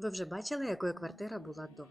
Ви вже бачили, якою квартира була до.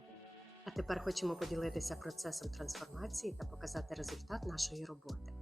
А тепер хочемо поділитися процесом трансформації та показати результат нашої роботи.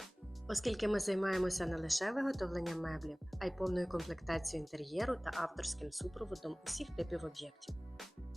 Оскільки ми займаємося не лише виготовленням меблів, а й повною комплектацією інтер'єру та авторським супроводом усіх типів об'єктів.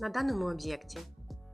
На даному об'єкті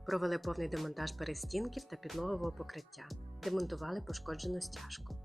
провели повний демонтаж перестінків та підлогового покриття, демонтували пошкоджену стяжку,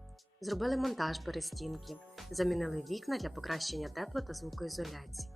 зробили монтаж перестінків, замінили вікна для покращення тепло та звукоізоляції,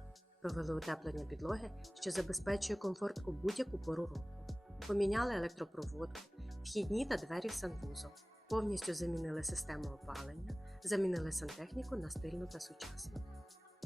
провели утеплення підлоги, що забезпечує комфорт у будь-яку пору року. Поміняли електропроводку, вхідні та двері в санвузол, повністю замінили систему опалення, замінили сантехніку на стильну та сучасну.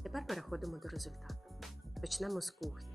Тепер переходимо до результату. Почнемо з кухні.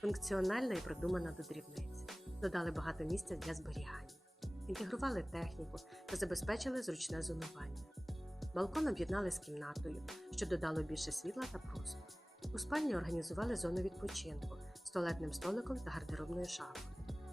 Функціональна і продумана до дрібниць. Додали багато місця для зберігання. Інтегрували техніку та забезпечили зручне зонування. Балкон об'єднали з кімнатою, що додало більше світла та простору. У спальні організували зону відпочинку з туалетним столиком та гардеробною шафою.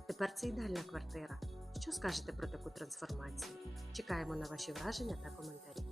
Тепер це ідеальна квартира. Що скажете про таку трансформацію? Чекаємо на ваші враження та коментарі.